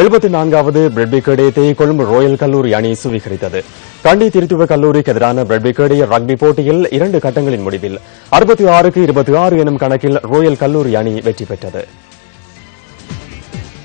எழுபத்தி நான்காவது பிரெட்பி கேடயத்தை கொழும்பு ரோயல் கல்லூரி அணி சுவீகரித்தது. கண்டி திருத்துவ கல்லூரிக்கு எதிரான பிரெட்பிகேடய ரக்பி போட்டியில் இரண்டு கட்டங்களின் முடிவில் அறுபத்தி ஆறுக்கு இருபத்தி ஆறு எனும் கணக்கில் ரோயல் கல்லூரி அணி வெற்றி பெற்றது.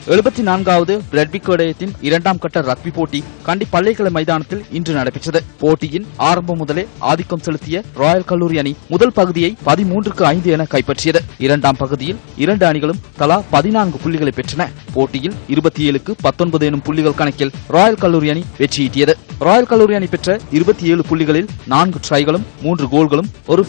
எழுபத்தி நான்காவது ரக்பி கேடயத்தின் இரண்டாம் கட்ட ரக்பி போட்டி கண்டி பல்லைக்கலை மைதானத்தில் இன்று நடைபெற்றது. போட்டியின் ஆரம்பம் முதலே ஆதிக்கம் செலுத்திய ராயல் கல்லூரி அணி முதல் பகுதியை பதிமூன்றுக்கு ஐந்து என கைப்பற்றியது. இரண்டாம் பகுதியில் இரண்டு அணிகளும் தலா பதினான்கு புள்ளிகளை பெற்றன. போட்டியில் இருபத்தி ஏழுக்கு பத்தொன்பது எனும் புள்ளிகள் கணக்கில் ராயல் கல்லூரி அணி வெற்றியீட்டியது ராயல் கல்லூரி அணி பெற்ற இருபத்தி ஏழு புள்ளிகளில் நான்கு ட்ரைகளும் மூன்று கோல்களும் ஒரு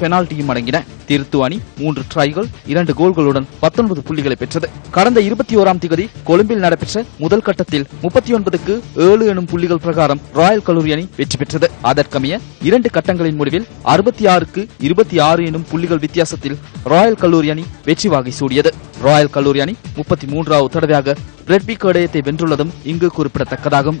பெனால்டியும் அடங்கின. திருத்து அணி மூன்று ட்ரைகள் இரண்டு கோல்களுடன் பத்தொன்பது புள்ளிகளை பெற்றது. கடந்த இருபத்தி ஓராம் திகதி கொழும்பில் நடைபெற்ற முதல் கட்டத்தில் முப்பத்தி ஒன்பதுக்கு ஏழு எனும் புள்ளிகள் பிரகாரம் ராயல் கல்லூரி அணி வெற்றி பெற்றது. அதற்கமைய இரண்டு கட்டங்களின் முடிவில் அறுபத்தி ஆறுக்கு இருபத்தி ஆறு எனும் புள்ளிகள் வித்தியாசத்தில் ராயல் கல்லூரி அணி வெற்றி வாகை சூடியது. ராயல் கல்லூரி அணி முப்பத்தி மூன்றாவது தடவையாக ரெட்பி கேடயத்தை வென்றுள்ளதும் இங்கு குறிப்பிடத்தக்கதாகும்.